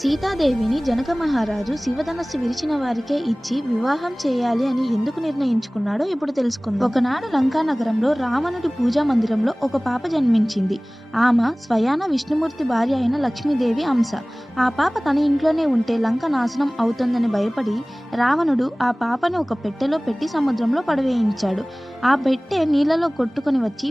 సీతాదేవిని జనక మహారాజు శివధనస్సు విరిచిన వారికే ఇచ్చి వివాహం చేయాలి అని ఎందుకు నిర్ణయించుకున్నాడో ఇప్పుడు తెలుసుకుందాం. ఒకనాడు లంకా నగరంలో రావణుడి పూజా మందిరంలో ఒక పాప జన్మించింది. ఆమె స్వయాన విష్ణుమూర్తి భార్య అయిన లక్ష్మీదేవి అంశ. ఆ పాప తన ఇంట్లోనే ఉంటే లంక నాశనం అవుతుందని భయపడి రావణుడు ఆ పాపను ఒక పెట్టెలో పెట్టి సముద్రంలో పడవేయించాడు. ఆ పెట్టె నీళ్ళలో కొట్టుకొని వచ్చి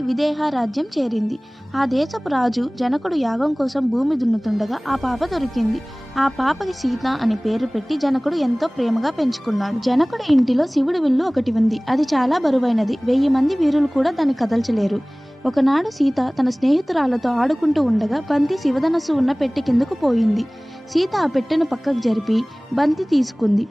విదేహ రాజ్యం చేరింది. ఆ దేశపు రాజు జనకుడు యాగం కోసం భూమి దున్నుతుండగా ఆ పాప దొరికింది. ఆ పాపకి సీత అని పేరు పెట్టి జనకుడు ఎంతో ప్రేమగా పెంచుకున్నాడు. జనకుడు ఇంటిలో శివుడి విల్లు ఒకటి ఉంది. అది చాలా బరువైనది. వెయ్యి మంది వీరులు కూడా దాన్ని కదల్చలేరు. ఒకనాడు సీత తన స్నేహితురాలతో ఆడుకుంటూ ఉండగా బంతి శివధనస్సు ఉన్న పెట్టె కిందకు పోయింది. సీత ఆ పెట్టెను పక్కకు జరిపి బంతి తీసుకుంది.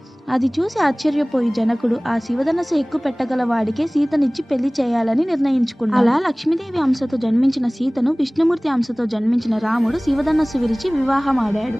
అది చూసి ఆశ్చర్యపోయి జనకుడు ఆ శివధనస్సు ఎక్కువ పెట్టగల వాడికే సీతనిచ్చి పెళ్ళి చేయాలని నిర్ణయించుకున్నాడు. అలా లక్ష్మీదేవి అంశతో జన్మించిన సీతను విష్ణుమూర్తి అంశతో జన్మించిన రాముడు శివధనస్సు విరిచి వివాహమాడాడు